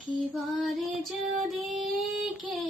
একবারে যদি কে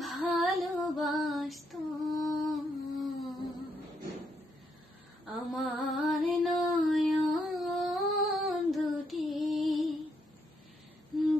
ভালোবাসত। আমার নয়ন দুটি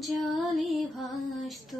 জলে ভাসত।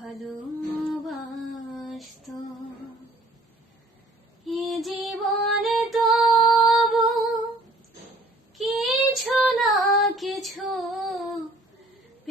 ভালোবাসত।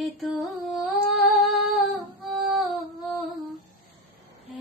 পেত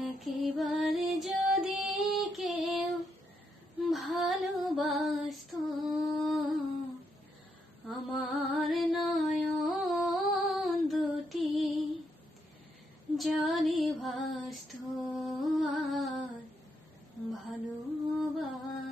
একেবারে যদি কেউ ভালোবাসত আমার নয়ন দুটি জলে ভাসত আর ভালোবাসত।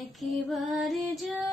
একেবারে যদি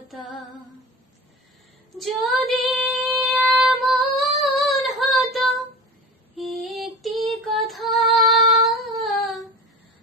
নীরবতা যদি কথা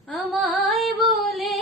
আমায় বলে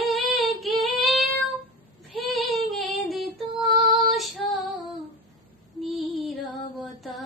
কেউ ভেঙে দিত নীরবতা।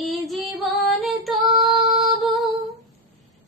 এই জীবন তবু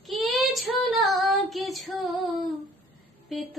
কিছু না কিছু পেত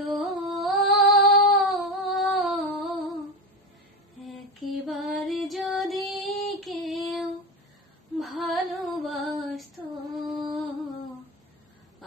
ভালোবাসত।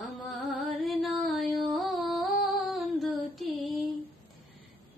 আমার নয়ন দুটি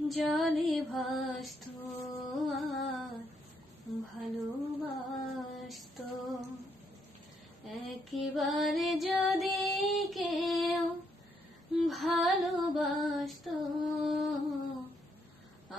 জলে ভাসত আর ভালোবাসত। একেবারে যদি কেউ ভালোবাসত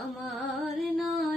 আমার নয়ন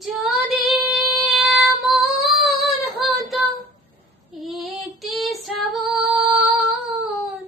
যদি এমন হতো, একটি শ্রাবণ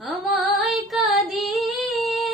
আমায় কাঁদিয়ে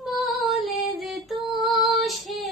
বলে যেত সে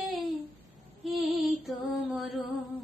এই তো মরণ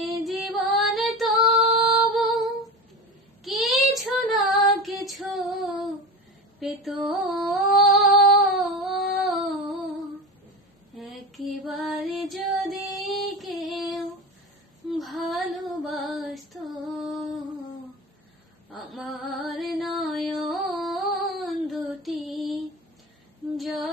এ জীবন তবু কিছু না কিছু পেত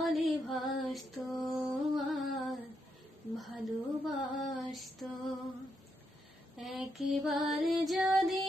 জলে ভাসত আর ভালোবাসত। একেবারে যদি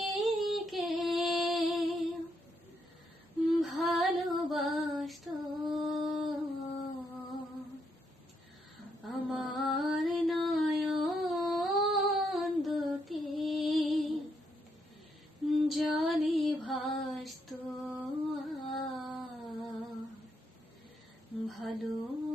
Hello.